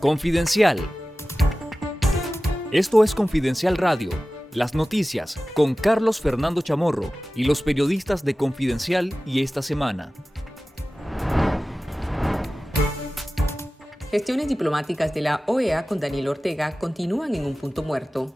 Confidencial. Esto es Confidencial Radio, las noticias con Carlos Fernando Chamorro y los periodistas de Confidencial y esta semana. Gestiones diplomáticas de la OEA con Daniel Ortega continúan en un punto muerto.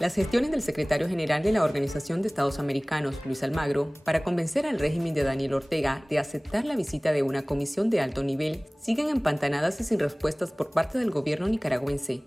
Las gestiones del secretario general de la Organización de Estados Americanos, Luis Almagro, para convencer al régimen de Daniel Ortega de aceptar la visita de una comisión de alto nivel siguen empantanadas y sin respuestas por parte del gobierno nicaragüense.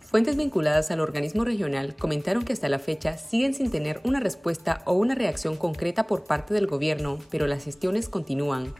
Fuentes vinculadas al organismo regional comentaron que hasta la fecha siguen sin tener una respuesta o una reacción concreta por parte del gobierno, pero las gestiones continúan.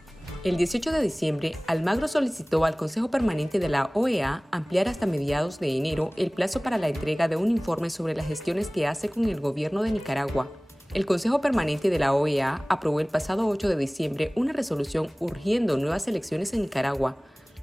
El 18 de diciembre, Almagro solicitó al Consejo Permanente de la OEA ampliar hasta mediados de enero el plazo para la entrega de un informe sobre las gestiones que hace con el gobierno de Nicaragua. El Consejo Permanente de la OEA aprobó el pasado 8 de diciembre una resolución urgiendo nuevas elecciones en Nicaragua.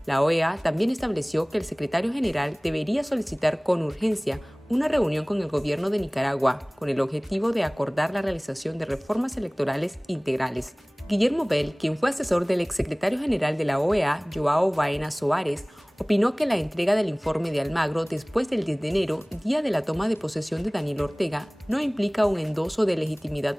La OEA también estableció que el secretario general debería solicitar con urgencia una reunión con el gobierno de Nicaragua con el objetivo de acordar la realización de reformas electorales integrales. Guillermo Bell, quien fue asesor del exsecretario general de la OEA, Joao Baena Soares, opinó que la entrega del informe de Almagro después del 10 de enero, día de la toma de posesión de Daniel Ortega, no implica un endoso de legitimidad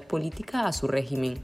política a su régimen.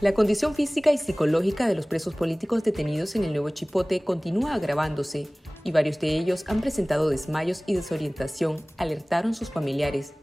La condición física y psicológica de los presos políticos detenidos en el nuevo Chipote continúa agravándose y varios de ellos han presentado desmayos y desorientación, alertaron sus familiares.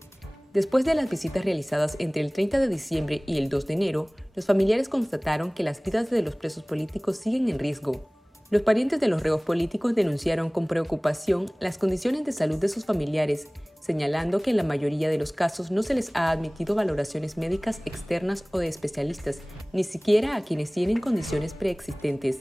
Después de las visitas realizadas entre el 30 de diciembre y el 2 de enero, los familiares constataron que las vidas de los presos políticos siguen en riesgo. Los parientes de los reos políticos denunciaron con preocupación las condiciones de salud de sus familiares, señalando que en la mayoría de los casos no se les ha admitido valoraciones médicas externas o de especialistas, ni siquiera a quienes tienen condiciones preexistentes.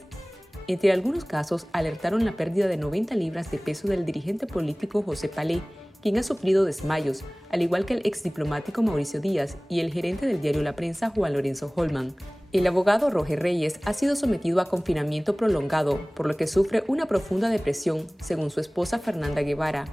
Entre algunos casos alertaron la pérdida de 90 libras de peso del dirigente político José Palé, quien ha sufrido desmayos, al igual que el exdiplomático Mauricio Díaz y el gerente del diario La Prensa Juan Lorenzo Holman. El abogado Roger Reyes ha sido sometido a confinamiento prolongado, por lo que sufre una profunda depresión, según su esposa Fernanda Guevara.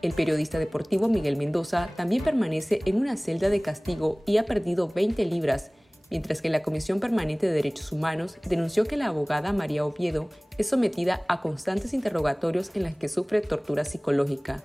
El periodista deportivo Miguel Mendoza también permanece en una celda de castigo y ha perdido 20 libras, mientras que la Comisión Permanente de Derechos Humanos denunció que la abogada María Oviedo es sometida a constantes interrogatorios en las que sufre tortura psicológica.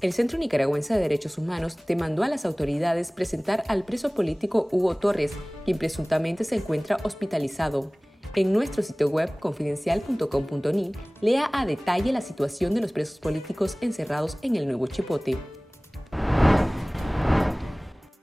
El Centro Nicaragüense de Derechos Humanos demandó a las autoridades presentar al preso político Hugo Torres, quien presuntamente se encuentra hospitalizado. En nuestro sitio web confidencial.com.ni lea a detalle la situación de los presos políticos encerrados en el nuevo Chipote.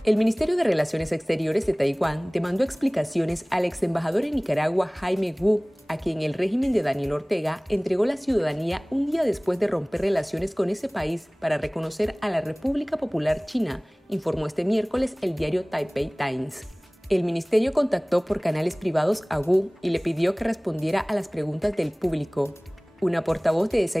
El Ministerio de Relaciones Exteriores de Taiwán demandó explicaciones al ex embajador en Nicaragua Jaime Wu, a quien el régimen de Daniel Ortega entregó la ciudadanía un día después de romper relaciones con ese país para reconocer a la República Popular China, informó este miércoles el diario Taipei Times. El ministerio contactó por canales privados a Wu y le pidió que respondiera a las preguntas del público. Una portavoz de esa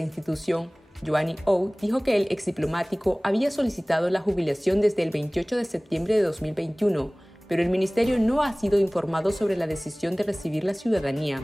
institución, Joanny O dijo que el ex diplomático había solicitado la jubilación desde el 28 de septiembre de 2021, pero el ministerio no ha sido informado sobre la decisión de recibir la ciudadanía.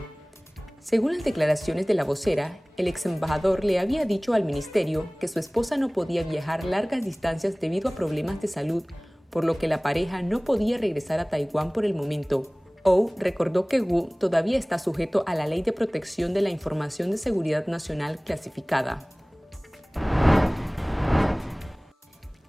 Según las declaraciones de la vocera, el ex embajador le había dicho al ministerio que su esposa no podía viajar largas distancias debido a problemas de salud, por lo que la pareja no podía regresar a Taiwán por el momento. O recordó que Wu todavía está sujeto a la Ley de Protección de la Información de Seguridad Nacional clasificada.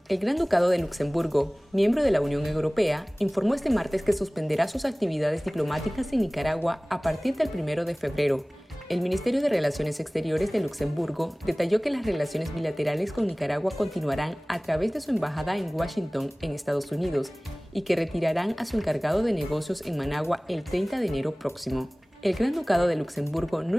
El Gran Ducado de Luxemburgo, miembro de la Unión Europea, informó este martes que suspenderá sus actividades diplomáticas en Nicaragua a partir del 1 de febrero. El Ministerio de Relaciones Exteriores de Luxemburgo detalló que las relaciones bilaterales con Nicaragua continuarán a través de su embajada en Washington, en Estados Unidos, y que retirarán a su encargado de negocios en Managua el 30 de enero próximo. El Gran Ducado de Luxemburgo no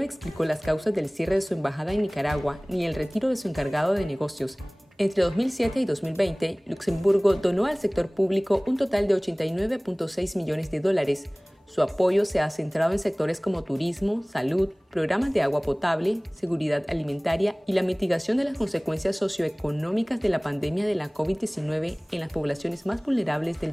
explicó las causas del cierre de su embajada en Nicaragua ni el retiro de su encargado de negocios, entre 2007 y 2020, Luxemburgo donó al sector público un total de 89.6 millones de dólares. Su apoyo se ha centrado en sectores como turismo, salud, programas de agua potable, seguridad alimentaria y la mitigación de las consecuencias socioeconómicas de la pandemia de la COVID-19 en las poblaciones más vulnerables del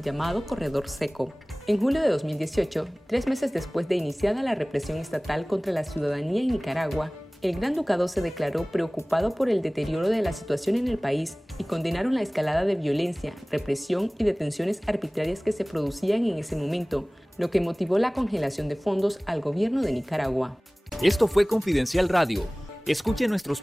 llamado corredor seco. En julio de 2018, tres meses después de iniciada la represión estatal contra la ciudadanía en Nicaragua, el Gran Ducado se declaró preocupado por el deterioro de la situación en el país y condenaron la escalada de violencia, represión y detenciones arbitrarias que se producían en ese momento, lo que motivó la congelación de fondos al gobierno de Nicaragua. Esto fue Confidencial Radio. Escuche nuestros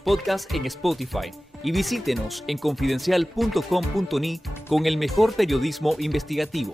podcasts en Spotify y visítenos en confidencial.com.ni con el mejor periodismo investigativo.